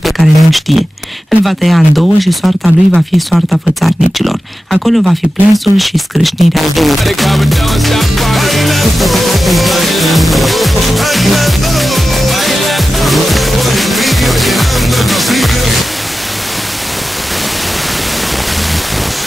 pe care nu știe. Îl va tăia în două și soarta lui va fi soarta fățarnicilor. Acolo va fi plânsul și scrâșnirea.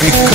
It's gonna